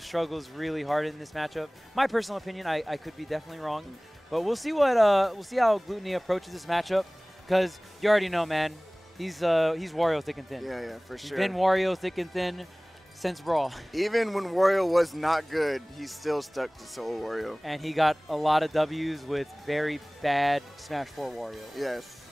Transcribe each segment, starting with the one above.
Struggles really hard in this matchup. My personal opinion, I, I could be definitely wrong, but we'll see what uh we'll see how Glutonny approaches this matchup, because you already know, man, he's uh he's Wario thick and thin. Yeah, yeah, for He's sure. been Wario thick and thin since Brawl, Even when Wario was not good, he still stuck to Solo Wario. and he got a lot of W's with very bad Smash 4 Wario. Yes.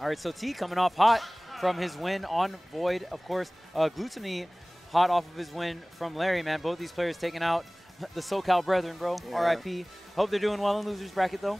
All right, so Tea coming off hot from his win on Void. Of course, uh, Glutonny hot off of his win from Larry, man. Both these players taking out the SoCal brethren, bro. Yeah. RIP. Hope they're doing well in losers bracket, though.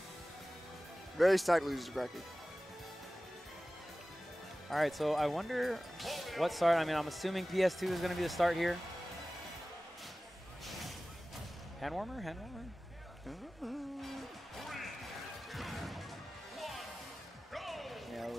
Very stacked losers bracket. All right, so I wonder what start. I mean, I'm assuming PS2 is going to be the start here. Hand warmer? Hand warmer?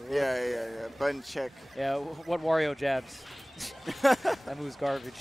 Yeah, Yeah, yeah, yeah. Button check. Yeah, what Wario jabs? that move's garbage.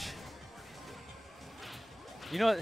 You know,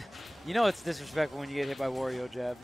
you know it's disrespectful when you get hit by Wario jab,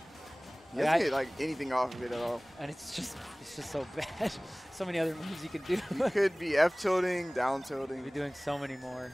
You Like, get like anything off of it at all. and it's just it's just so bad. so many other moves you can do. You could be F tilting, down tilting. You'd be doing so many more.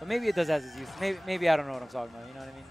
But maybe it does has its use. Maybe maybe I don't know what I'm talking about. You know what I mean?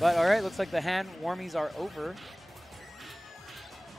But all right, looks like the hand warmies are over.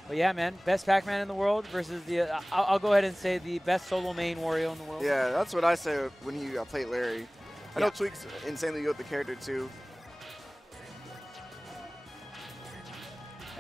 But yeah, man, best Pac-Man in the world versus the. Uh, I'll, I'll go ahead and say the best solo main Wario in the world. Yeah, that's what I say when he uh, played Larry. I know Yeah. Tweak's insanely good with the character too.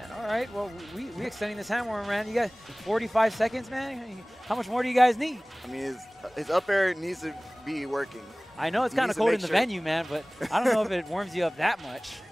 And all right, well, we we extending this hand warmer, man. You got 45 seconds, man. How much more do you guys need? I mean, his, his up air needs to be working. I know it's kind of cold in the sure- venue, man, but I don't know if it warms you up that much.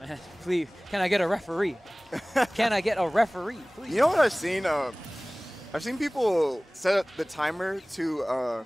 man, please, can I get a referee? can I get a referee, please? You know what I've seen? Uh, I've seen people set up the timer to uh,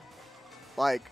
like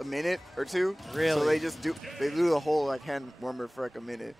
a minute or two. Really? So they just do they do the whole like hand warmer for like a minute.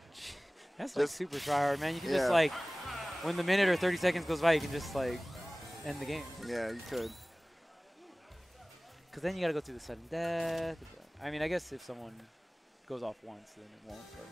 That's like super try hard, man. You can Yeah. just like, when the minute or 30 seconds goes by, you can just like end the game. Yeah, you could. Because then you got to go through the sudden death. I mean, I guess if someone goes off once, then it won't. But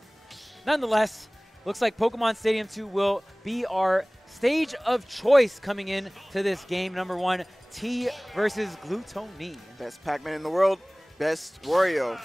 nonetheless, looks like Pokemon Stadium 2 will be our stage of choice coming in to this game number one. Tea versus Glutonny. Best Pac-Man in the world. Best Wario.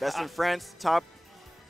Best Uh, in France. Top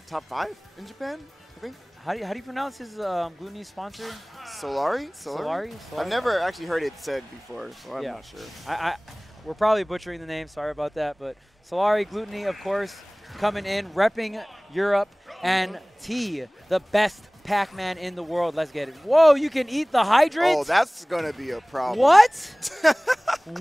top five in Japan. I think. How do you, how do you pronounce his um, sponsor? Solary. Solary? Solary? I've never actually heard it said before, so I'm Yeah. not sure. I, I we're probably butchering the name. Sorry about that, but Solary Glutonny, of course, coming in, repping Europe, and Tea, the best Pac-Man in the world. Let's get it. Whoa, you can eat the hydrant. Oh, that's gonna be a problem. what?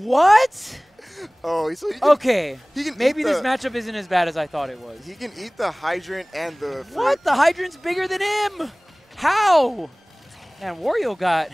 what? Oh, so he can, Okay, he can maybe eat this matchup isn't as bad as I thought it was. He can eat the hydrant and the fruit. What? The hydrant's bigger than him? How? Man, Wario got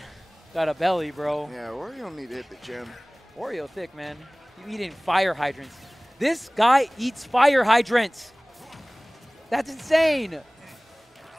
got a belly, bro. Yeah, Wario need to hit the gym. Wario thick, man. You eating fire hydrants. This guy eats fire hydrants. That's insane.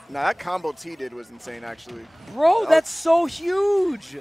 Now that combo Tea did was insane, actually. Bro, Oh. that's so huge.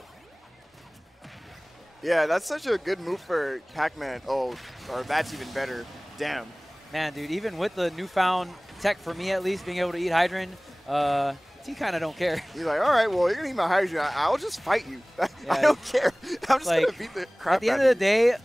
Yeah, that's such a good move for Pac-Man. Oh, or that's even better. Damn. Man, dude, even with the newfound tech, for me at least, being able to eat hydrant, uh, Tea kind of don't care. He's like, all right, well, you're gonna eat my hydrant. I- I'll just fight you. I Yeah, don't care. I'm just like, gonna beat the crap At the end of the day,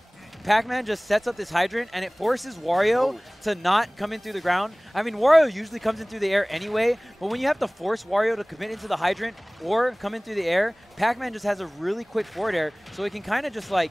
Pac-Man just sets up this hydrant, and it forces Wario Oh. to not come in through the ground. I mean, Wario usually comes in through the air anyway, but when you have to force Wario to commit into the hydrant or come in through the air, Pac-Man just has a really quick forward air, so it can kind of just like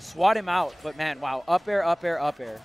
swat him out. But man, wow, up air, up air, up air.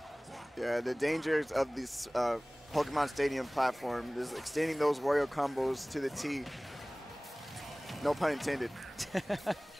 Yeah, the dangers of this uh, Pokemon Stadium platform is extending those Wario combos to the T. No pun intended.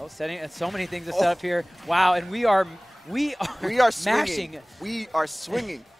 Oh, setting and so many things to set up here. Wow, and we are we are We are mashing. swinging. We are swinging.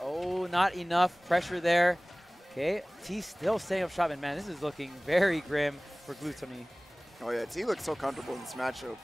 Oh, not enough pressure there. Okay, Tea still staying up shot, and man, this is looking very grim for Glutonny. oh yeah, Tea looks so comfortable in this matchup.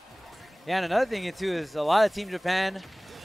Yeah, and another thing too is a lot of Team Japan.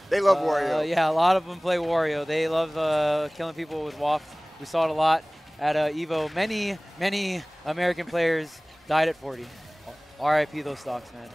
They love uh, Wario. Yeah, a lot of them play Wario. They love uh, killing people with waft. We saw it a lot at uh, Evo. Many, many American players died at 40. RIP those stocks, man.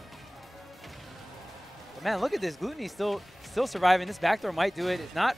But man, look at this. Glutonny still still surviving. This backdoor might do it. It's not.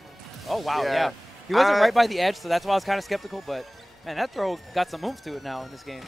Oh wow, yeah. Yeah. He wasn't I- right by the edge, so that's why I was kind of skeptical. But man, that throw got some oomph to it now in this game.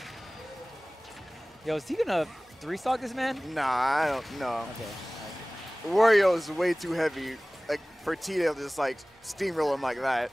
Yo, is he gonna three stock this man? Nah, I don't know. Okay. Wario is way too heavy. Like for Tea to just like steamroll him like that.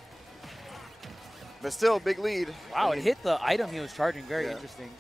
But still, big lead. Wow, I it hit the item he was charging. Very Yeah. interesting.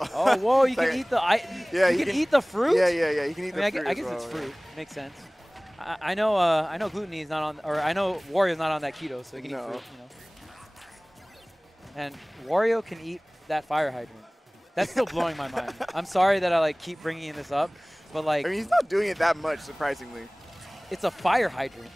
Oh, whoa! You can eat the I. Yeah, you, you can, can- eat the fruit. Yeah, yeah, yeah. You can eat I the I, fruit I guess it's well, fruit. Makes sense. I, I know. Uh, I know Glutonny is not on, or I know Wario's not on that keto, so he can No. eat fruit. You know. And Wario can eat that fire hydrant. That's still blowing my mind. I'm sorry that I like keep bringing this up, but like I mean, he's not doing it that much, surprisingly. it's a fire hydrant.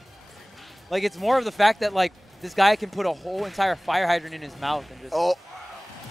Like it's more of the fact that like this guy can put a whole entire fire hydrant in his mouth and just. Oh,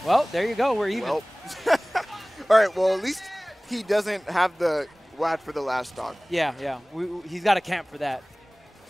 Well, there you go. We're even. well. All right. Well, at least he doesn't have the waft for the last stock. Yeah, yeah. We, we- he's got to camp for that.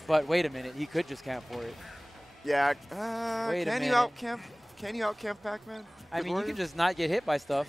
But wait a minute, he could just camp for it. Yeah. Uh, Wait a can you minute. out camp? Can you out camp Pac-Man? I mean, you can just not get hit by stuff.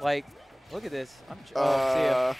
Like, look at this. I'm. Oh, see ya.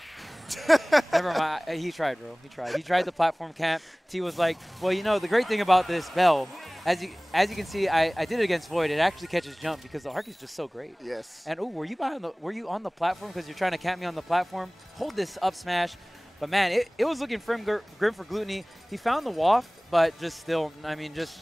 Never mind. He tried, bro. He tried. He tried the platform camp. Tea was like, well, you know, the great thing about this bell, as you as you can see, I, I did it against Void. It actually catches jump because the arc is just so great. yes. And oh, were you behind the? Were you on the platform because you're trying to camp me on the platform? Hold this up smash. But man, it, it was looking grim, grim for Glutonny. He found the waft, but just still, I mean, just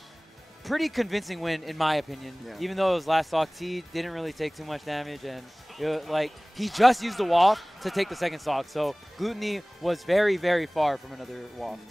pretty convincing win in my opinion. Yeah. Even though it was last stock, Tea didn't really take too much damage, and it like he just used the waft to take the second stock. So Glutonny was very, very far from another waft.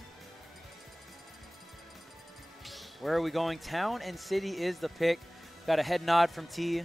Where are we going? Town and City is the pick. Got a head nod from Tea.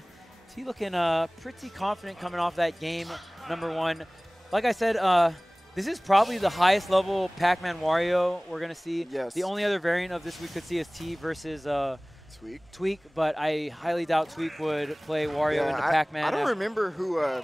Tea looking uh, pretty confident coming off that game number one. Like I said, uh, this is probably the highest level Pac-Man Wario we're going to see. Yes. The only other variant of this we could see is Tea versus uh, Sweet. Tweak, but I highly doubt Tweak would play Wario Yeah, into Pac-Man. I don't af- remember who uh,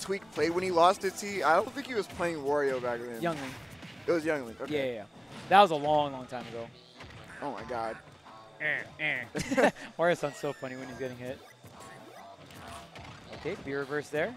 Tweak played when he lost to Tea. I don't think he was playing Wario back then. Youngling. It was Youngling. Yeah, Okay. yeah, yeah. That was a long, long time ago. Oh my God. Wario sounds so funny when he's getting hit. Okay, B reverse there.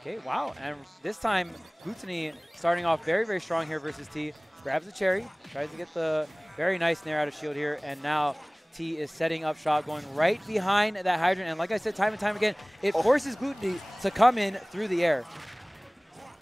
Okay, wow. And this time, Glutonny starting off very, very strong here versus Tea. Grabs the cherry, tries to get the very nice nair out of shield here, and now Tea is setting up shop, going right behind that hydrant. And like I said time and time again, it Oh. forces Glutonny to come in through the air.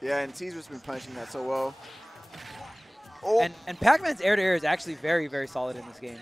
Yeah, and Tea's just been punching that so well. Oh, And, and Pac-Man's air-to-air is actually very, very solid in this game.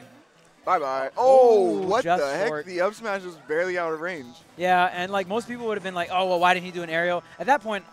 bye bye. Oh, Ooh, what the heck? short. The up smash was barely out of range. Yeah, and like most people would have been like, oh, well, why didn't he do an aerial? At that point,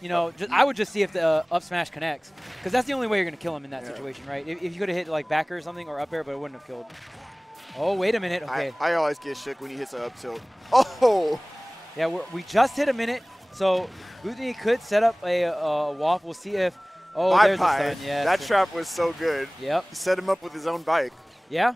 you know, just, I would just see if the uh, up smash connects. Because that's the only way you're going to kill him in that Yeah. situation, right? If, if you could have hit like back air or something or up air, but it wouldn't have killed. Oh, wait a minute. Okay. I, I always get shook when he hits an up tilt. Oh, yeah, we're, we just hit a minute. So Glutonny could set up a uh, waffle. We'll see if. Oh, there's bye. a stun. Yes. That trap was so good. Yep. He set him up with his own bike. Yeah.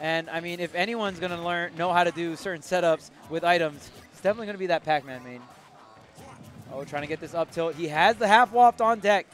And I mean, if anyone's going to learn, know how to do certain setups with items, it's definitely going to be that Pac-Man main. Oh, trying to get this up tilt. He has the half waft on deck.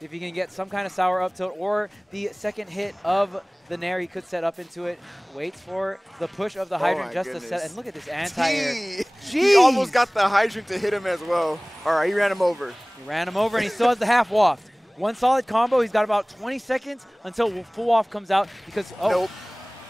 If he can get some kind of sour up tilt or the second hit of the Nair, he could set up into it. Waits for the push of the Oh hydrant my just to set. And look at this anti-air. He almost got the hydrant to hit him as well. All right, he ran him over. He ran him over and he still has the half waft. One solid combo. He's got about 20 seconds until full waft comes out because oh, nope.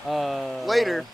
uh, Later.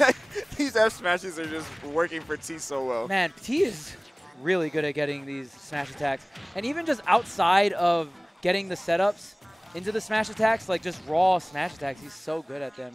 These F smashes are just working for Tea so well. Man, Tea is really good at getting these smash attacks. And even just outside of getting the setups into the smash attacks, like just raw smash attacks, he's so good at them.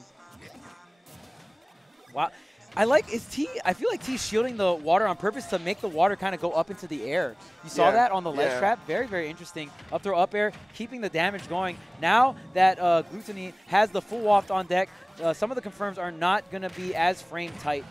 Wow. I like, is Tea, I feel like Tea's shielding the water on purpose to make the water kind of go up into the air. You saw Yeah, that on the ledge yeah. trap? Very, very interesting. Up throw, up air, keeping the damage going. Now that uh, Glutonny has the full waft on deck, uh, some of the confirms are not going to be as frame tight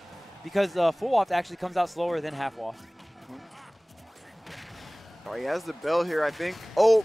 because uh, full waft actually comes out slower than half waft. Oh, he has the bell here, I think. Oh,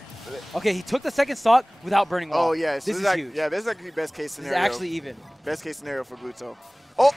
Okay, he took the second stock without burning waft. oh yeah. So this is ac- huge. Yeah, this is actually best case this is scenario. actually even. best case scenario for Gluto. Oh,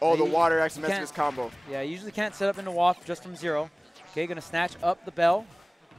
oh, the water actually messed his combo. Yeah, you usually can't set up into waft just from zero. Okay, gonna snatch up the bell.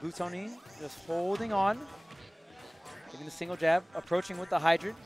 Glutonny just holding on. Giving the single jab, approaching with the hydrant.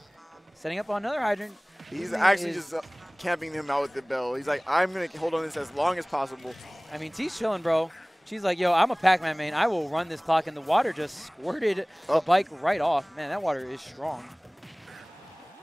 Setting up on another hydrant. He's actually just uh, camping him out with the bell. He's like, I'm gonna hold on this as long as possible. I mean, Tea's chilling, bro. She's like, yo, I'm a Pac-Man main. I will run this clock. And the water just squirted the Oh. bike right off. Man, that water is strong.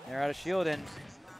They're out of shield. And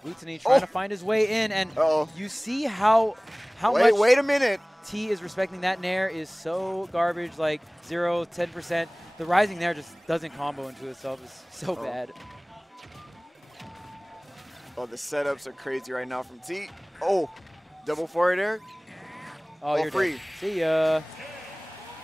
Glutonny trying Oh. to find his way in, and Uh-oh. you see how how Wait, much wait a minute. Tea is respecting that Nair is so garbage, like 0, 10%. The rising Nair just doesn't combo into itself. It's so Oh. bad. Oh, the setups are crazy right now from Tea. Oh, double forward air. Oh, you're free. dead. See ya.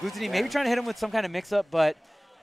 Glutonny maybe trying to hit him with some kind of mix-up, but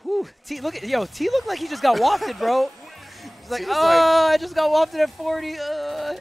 whew, Tea, look at, yo, Tea looked like he just got wafted, bro. He's like, oh, like- I just got wafted at 40. Uh.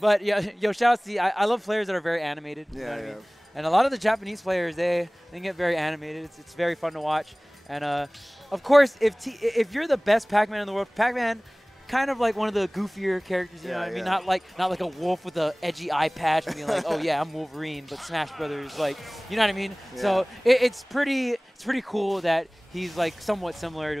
But yeah, yo, shout out to Tea. I, I love players that are very animated. you know Yeah, I yeah. mean? And a lot of the Japanese players, they, they get very animated. It's, it's very fun to watch. And uh, of course, if Tea, if you're the best Pac-Man in the world, Pac-Man, kind of like one of the goofier characters. You know Yeah, what I mean? Not like not like a wolf with a edgy eye patch, being like, oh yeah, I'm Wolverine. But Smash Brothers, like, you know what I mean? So it, it's pretty it's pretty cool that he's like somewhat similar to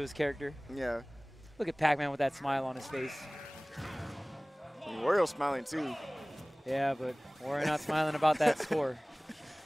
his character. Yeah. Look at Pac-Man with that smile on his face. And Wario smiling too. Yeah, but we're not smiling about that score.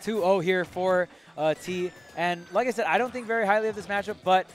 2-0 here for uh, Tea. And like I said, I don't think very highly of this matchup, but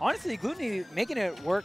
honestly, Glutonny making it work,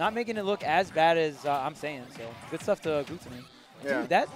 not making it look as bad as uh, I'm saying. So good stuff to Glutonny. Yeah. Dude, that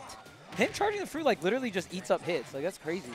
him charging the fruit like literally just eats up hits. Like that's crazy.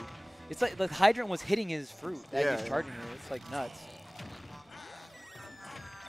It's like the hydrant was hitting his fruit that Yeah, he's yeah. charging it. It's like nuts.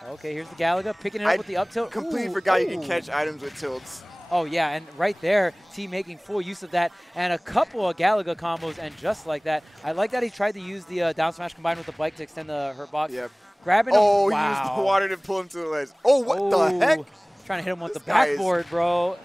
Okay, here's the Galaga picking it up I with the up tilt. Completely Ooh, forgot you can catch items with tilts. Oh yeah, and right there, Tea making full use of that, and a couple of Galaga combos, and just like that, I like that he tried to use the uh, down smash combined with the bike to extend the hurt box. Yep. Grabbing Oh, him. he used wow. the water to pull him to the ledge. Oh, what Oh, the heck? Trying to hit him with This the guy is- backboard, bro.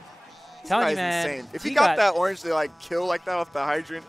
This Telling you, man. insane. If Tea he got, that orange to like kill like that off the hydrant,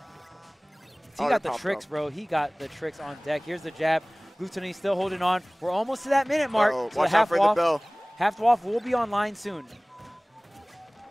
He Oh, got the tricks, up. bro. He got the tricks on deck. Here's the jab. Glutonny still holding on. We're almost to that minute mark. uh-oh, So watch out half for the bell. half waft will be online soon.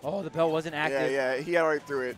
Oh, the bell wasn't active. Yeah, yeah, he already threw it.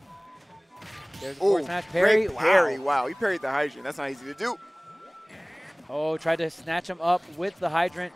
There's the Oh, forward smash parry. Wow. parry. Wow, he parried the hydrant. That's not easy to do. Oh, tried to snatch him up with the hydrant.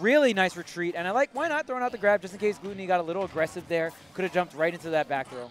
Really nice retreat. And I like, why not throwing out the grab just in case Glutonny got a little aggressive there. Could have jumped right into that back throw.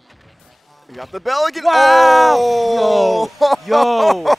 He got the bell again. Wow! Oh! Yo!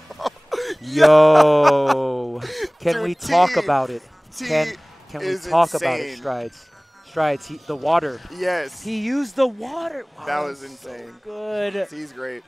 Yo! Can Dude, we talk Tea- about it? Tea Can, can we talk about it. Strides? Strides, he, the water. Yes. He used the water. That Wow, was so insane. good. He's great.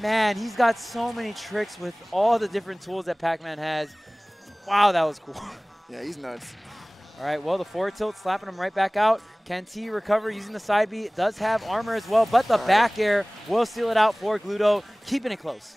Man, he's got so many tricks with all the different tools that Pac-Man has. Wow, that was cool. Yeah, he's nuts. All right, well, the forward tilt slapping him right back out. Can Tea recover using the side B? Does have armor as well, but the All right. back air will seal it out for Gluto, keeping it close.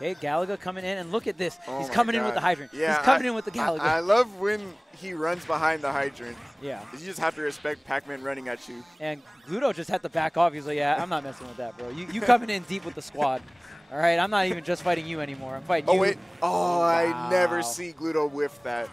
Okay, Galaga coming in, and look at this. Oh He's coming in with the hydrant. Yeah, He's coming I- in with the I, Galaga. I love when he runs behind the hydrant. yeah, You just have to respect Pac-Man running at you. and Gluto just had to back off. He's like, yeah, I'm not messing with that, bro. You, you coming in deep with the squad. All right, I'm not even just fighting you anymore. I'm fighting Oh you. wait. Oh, I never see Gluto whiff that.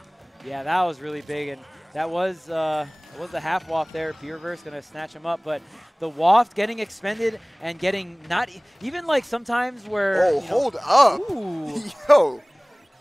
Yeah, that was really big, and that was uh, was the half waft there. B reverse gonna snatch him up, but the waft getting expended and getting not e- even like sometimes where Oh, you know- hold up. Ooh. Yo.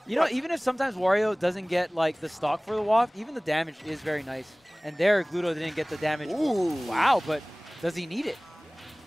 you know even if sometimes Wario doesn't get like the stock for the waft, even the damage is very nice. And there, Gluto didn't get the damage. Ooh. Wow, but does he need it?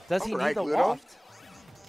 Does he Alright, need the Gluto. waft?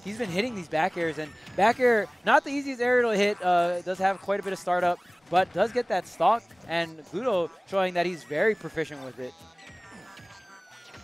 He's been hitting these back airs, and back air, not the easiest air to hit, uh, does have quite a bit of startup, but does get that stock, and Gluto showing that he's very proficient with it.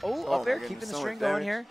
Oh, Oh up air, keeping the string going here.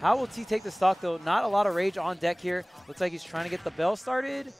How will Tea take the stock, though? Not a lot of rage on deck here. Looks like he's trying to get the bell started.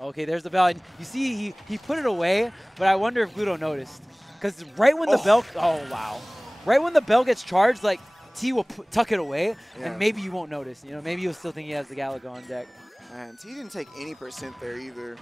Okay, there's the bell. And you see, he, he put it away, but I wonder if Gluto noticed. Because right when the Oh. bell, oh, wow. Right when the bell gets charged, like, Tea will tuck it away, Yeah. and maybe you won't notice. You know, maybe you'll still think he has the Galaga on deck. Man, Tea didn't take any percent there either.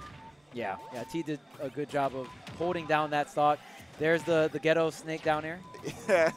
Yeah, yeah. Tea did a good job of holding down that stock. There's the the ghetto snake down there. Yeah.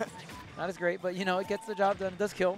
Not as great, but you know it gets the job done. It does kill.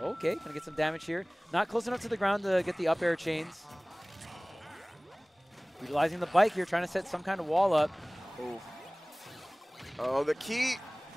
Okay, gonna get some damage here. Not close enough to the ground to get the up air chains. Utilizing the bike here, trying to set some kind of wall up. Oh. Oh, the key.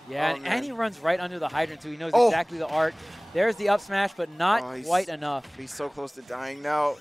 Yeah, Oh, and, and he runs right under the hydrant too. He knows Oh. exactly the arc. There's the up smash, but not Oh, quite enough. He's so close to dying now.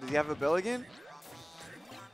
Does he have a bell again?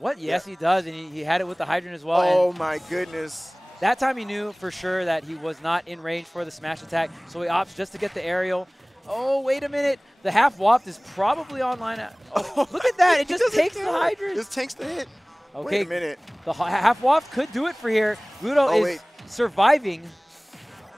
What? Yes, he does, and he, he had it with the hydrant as well. oh my goodness. That time he knew for sure that he was not in range for the smash attack, so he opts just to get the aerial. Oh, wait a minute. The half waft is probably online. Oh, look at that. It just takes the hydrant. Just takes the hit. Okay, Wait a minute. the half waft could do it for here. Ludo Oh, is wait. surviving.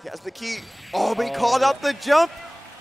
He has the key. Oh, but he Oh, called yeah. out the jump.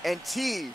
And Tea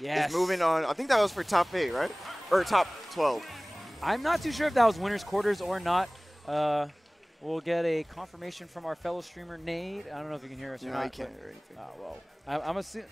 Yes. is moving on. I think that was for top eight, right? Or top 12. I'm not too sure if that was winner's quarters or not. Uh, we'll get a confirmation from our fellow streamer Nate. I don't know if you can hear us or No, not. he can't hear anything. Uh, well, I, I'm assuming